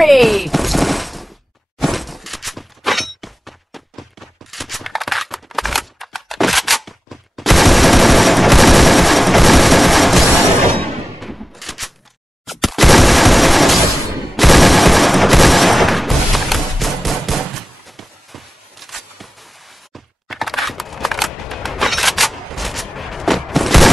Victory!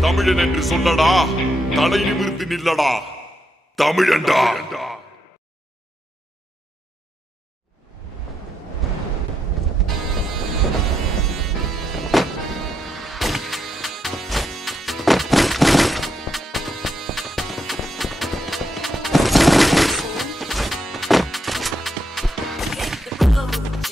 தமிழன் என்று சொல்லடா தலை நிமிர்ந்து நில்லடா 大美人的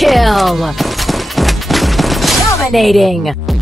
Kill! Dominating!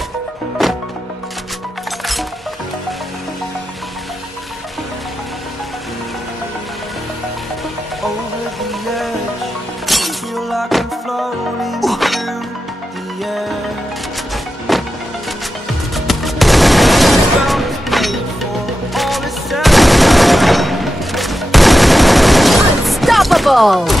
Oh.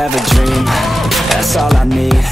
have a dream, that's all I need.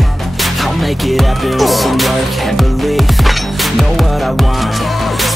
I'll make it happen with some work and belief. Know what I want,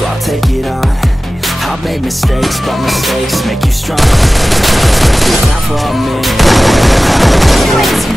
so I'll take it on. I'll make mistakes, but mistakes make you strong. Not for a minute.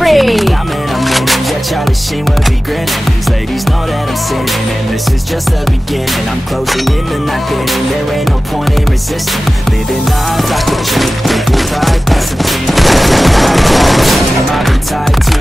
I'm in, I'm winning, yeah, Charlie Sheen will be grinning. These ladies know that I'm sinning And this is just the beginning. I'm closing in the night inning There ain't no point in resisting. Living life like a dream. Your life, that's the thing Been tied to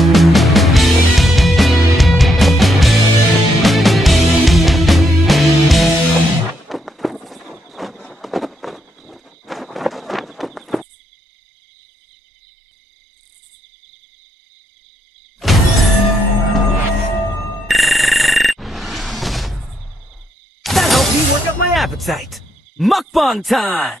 That helped me work up my appetite. Mukbang time!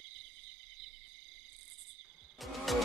With